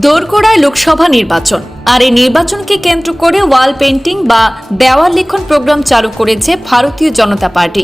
দোরগোড়ায় লোকসভা নির্বাচন। আর এই নির্বাচনকে কেন্দ্র করে ওয়াল পেন্টিং বা দেওয়াল লিখন প্রোগ্রাম চালু করেছে ভারতীয় জনতা পার্টি।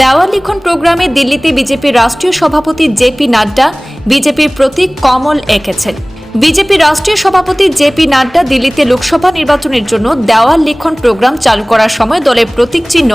দেওয়াল লিখন প্রোগ্রামে দিল্লিতে বিজেপির রাষ্ট্রীয় সভাপতি জেপি নাড্ডা, বিজেপির প্রতীক কমল এঁকেছেন। বিজেপি রাষ্ট্রীয় সভাপতি জেপি নাড্ডা দিল্লিতে লোকসভা নির্বাচনের জন্য দেওয়াল লিখন প্রোগ্রাম চালু করার সময় দলের প্রতীক চিহ্ন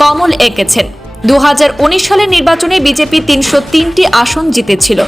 কমল এঁকেছেন। দু হাজার উনিশ সালের নির্বাচনে বিজেপি তিনশো তিনটি আসন জিতেছিল,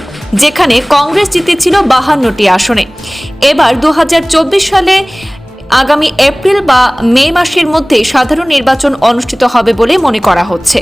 যেখানে কংগ্রেস জিতেছিল বাহান্নটি আসনে। এবার দু হাজার চব্বিশ সালে আগামী এপ্রিল বা মে মাসের মধ্যে সাধারণ নির্বাচন অনুষ্ঠিত হবে বলে মনে করা হচ্ছে।